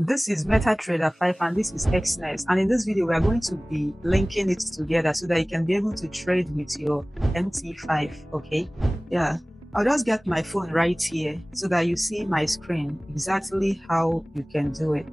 This is MetaTrader 5 and this is Exness. And in this video, we are going to be linking it together so that you can be able to trade with your MT5. Okay. Yeah. I'll just get my phone right here so that you see my screen exactly how you can do it.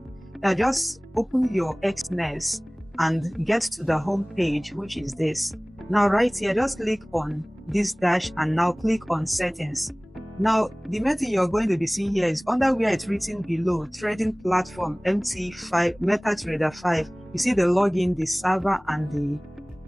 Now just open your Exness and get to the home page, which is this. Now right here, just click on this dash and now click on settings. Now, the thing you're going to be seeing here is under where it's written below, trading platform MT5, MetaTrader 5. You see the login, the server, and the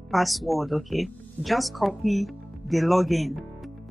password, okay? Just copy the login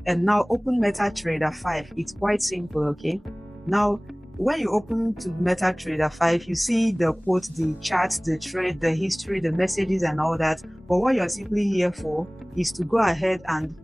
and now open MetaTrader 5. It's quite simple, okay? Now, when you open to MetaTrader 5, you see the quote, the charts, the trade, the history, the messages, and all that. But what you're simply here for is to go ahead and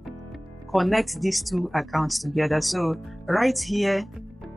connect these two accounts together. So right here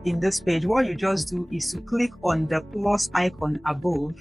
in this page, what you just do is to click on the plus icon above.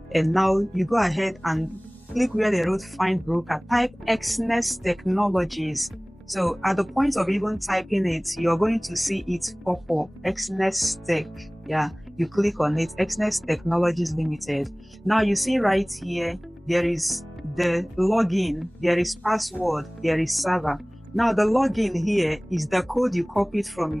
And now you go ahead and click where they wrote find broker, type Exness Technologies. So at the point of even typing it, you're going to see it pop up, Exness Tech. Yeah, you click on it, Exness Technologies Limited. Now you see right here, there is the login, there is password, there is server. Now the login here is the code you copied from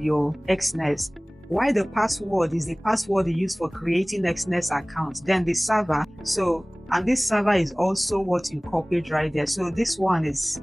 your Exness. Why the password is the password you use for creating Exness account. Then the server. So, and this server is also what you copied right there. So this one is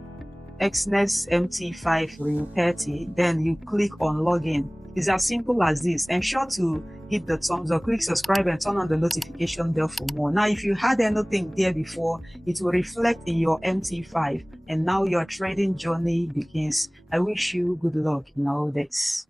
Exness MT5 30. Then you click on login. It's as simple as this. Ensure to hit the thumbs up, click subscribe and turn on the notification bell for more. Now, if you had anything there before, it will reflect in your MT5 and now your trading journey begins. I wish you good luck in all this.